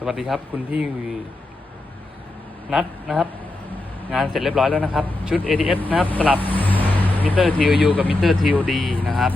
สวัสดีครับ คุณพี่นัดนะครับ งานเสร็จเรียบร้อยแล้วนะครับ ชุด ATS นะครับ สลับมิเตอร์ TOU กับมิเตอร์ TOD นะครับ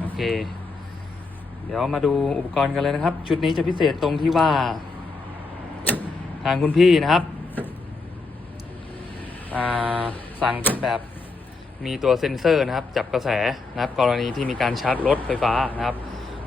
โอเค เดี๋ยวมาดูอุปกรณ์กันเลยนะครับ ชุดนี้จะพิเศษตรงที่ว่า ทางคุณพี่นะครับ สั่งเป็นแบบมีตัวเซ็นเซอร์นะครับ จับกระแสนะครับ กรณีที่มีการชาร์จรถไฟฟ้านะครับ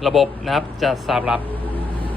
ระบบนะครับจะสำหรับ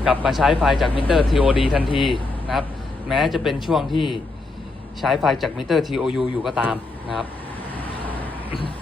กลับมาใช้ไฟจากมิเตอร์ TOD ทันทีนะครับ แม้จะเป็นช่วงที่ใช้ไฟจากมิเตอร์ TOU อยู่ก็ตามนะครับ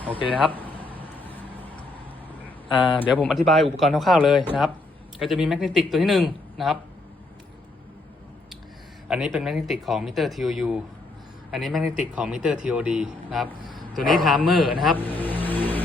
โอเคนะครับเดี๋ยวผมอธิบายอุปกรณ์คร่าวๆเลยนะครับ ก็จะมีแมกเนติกตัวที่หนึ่งนะครับ อันนี้เป็นแมกเนติกของมิเตอร์ TOU อันนี้แมกเนติกของมิเตอร์ TOD นะครับ ตัวนี้ไทม์เมอร์นะครับ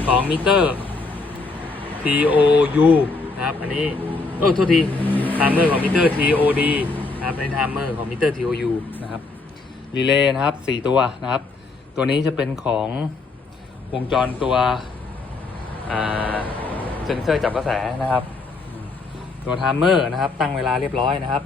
ของมิเตอร์ TOU นะครับ อันนี้ โอ้โทษที ไทม์เมอร์ของมิเตอร์ TOD นะครับในไทม์เมอร์ของมิเตอร์ TOU นะครับรีเลย์นะครับ 4 ตัวนะครับ ตัวนี้จะเป็นของวงจรตัวเซนเซอร์จับกระแสนะครับ ตัวไทม์เมอร์นะครับ ตั้งเวลาเรียบร้อยนะครับ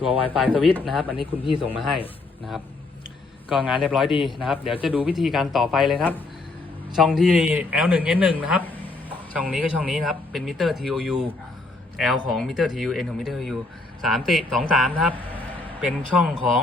ตัว Wi-Fi สวิตช์นะครับ อันนี้คุณพี่ส่งมาให้นะครับ ก็งานเรียบร้อยดีนะครับ เดี๋ยวจะดูวิธีการต่อไฟเลยครับ ช่องที่ L1 N1 นะครับ ช่องนี้ก็ช่องนี้นะครับ เป็นมิเตอร์ TOU L ของมิเตอร์ TU N ของมิเตอร์ TU สามติสองสามนะครับ เป็นช่องของ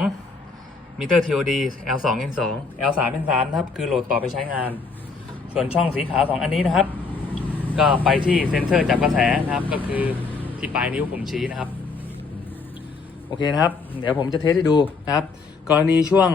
มิเตอร์ TOD L 2 N 2 L 3 N 3นะครับ คือโหลดต่อไปใช้งาน ส่วนช่องสีขาวสองอันนี้นะครับ ก็ไปที่เซ็นเซอร์จับกระแสนะครับ ก็คือที่ปลายนิ้วผมชี้นะครับ โอเคนะครับ เดี๋ยวผมจะเทสให้ดูนะครับ กรณีช่วง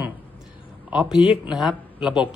ออฟพีคนะครับ ระบบ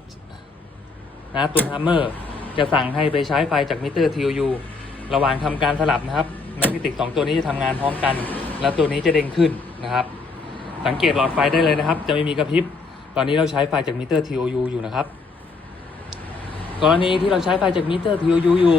นะตัวฮัมเมอร์จะสั่งให้ไปใช้ไฟจากมิเตอร์ TOU ระหว่างทำการสลับนะครับ แมกเนติกสองตัวนี้จะทำงานพร้อมกัน แล้วตัวนี้จะเด้งขึ้นนะครับ สังเกตหลอดไฟได้เลยนะครับ จะไม่มีกระพริบ ตอนนี้เราใช้ไฟจากมิเตอร์ TOU อยู่นะครับ กรณีที่เราใช้ไฟจากมิเตอร์ TOU อยู่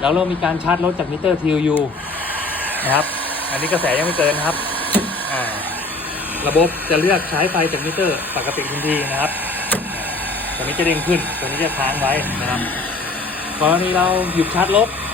แล้วเรามีการชาร์จรถจากมิเตอร์ TOU นะครับ อันนี้กระแสยังไม่เกินนะครับ ระบบจะเลือกใช้ไฟจากมิเตอร์ปกติทันทีนะครับ ตัวนี้จะเด้งขึ้น ตัวนี้จะค้างไว้นะครับ กรณีเราหยุดชาร์จลบอ่า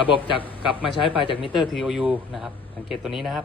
ระบบจะกลับมาใช้ไฟจากมิเตอร์ TOU นะครับ สังเกตตัวนี้นะครับ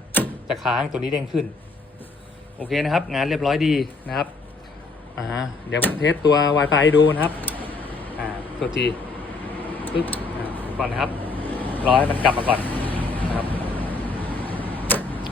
จะค้างตัวนี้เด้งขึ้น โอเคนะครับ งานเรียบร้อยดีนะครับ อ่า เดี๋ยวผมเทสตัว Wi-Fi ให้ดูนะครับ อ่า ตัวทีปึ๊บก่อนนะครับ รอให้มันกลับมาก่อนนะครับ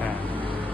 อ่า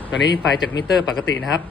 ตัวนี้ไฟจากมิเตอร์ปกตินะครับ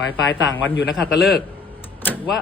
Wi-Fi ต่างวันอยู่นะครับตะเลิกวะ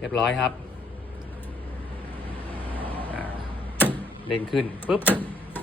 เรียบร้อยครับอ่า เด้งขึ้นปุ๊บ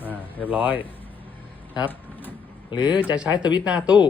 อ่าเรียบร้อยครับ หรือจะใช้สวิตช์หน้าตู้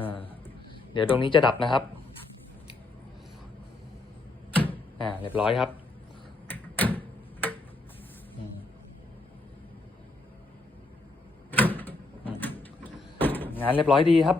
อ่าเดี๋ยวตรงนี้จะดับนะครับอ่าเรียบร้อยครับงานเรียบร้อยดีครับ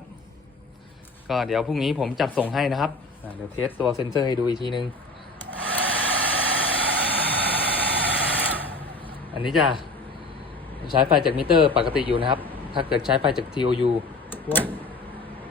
ก็เดี๋ยวพรุ่งนี้ผมจัดส่งให้นะครับ เดี๋ยวเทสตัวเซ็นเซอร์ให้ดูอีกทีนึง นนี้จะใช้ไฟจากมิเตอร์ปกติอยู่นะครับ ถ้าเกิดใช้ไฟจาก TOU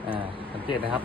อ่าสังเกตนะครับ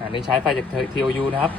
อันนี้ใช้ไฟจาก TOU นะครับ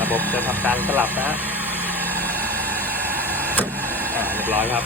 ระบบจะทำการสลับนะฮะอ่าเรียบร้อยครับ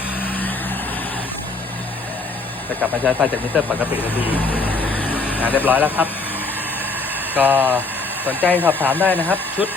จะกลับมาใช้ไฟจากมิเตอร์ปกติทันทีงานเรียบร้อยแล้วครับ ก็สนใจสอบถามได้นะครับ ชุด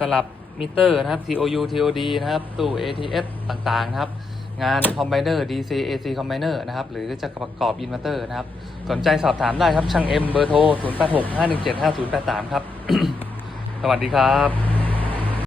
สลับมิเตอร์นะครับ TOU TOD นะครับ ตู้ ATS ต่างๆนะครับ งานคอมไบเนอร์ DC AC คอมไบเนอร์นะครับ หรือจะประกอบอินเวอร์เตอร์นะครับ สนใจสอบถามได้ครับช่างเอ็มเบอร์โทร 0865175083 ครับ สวัสดีครับ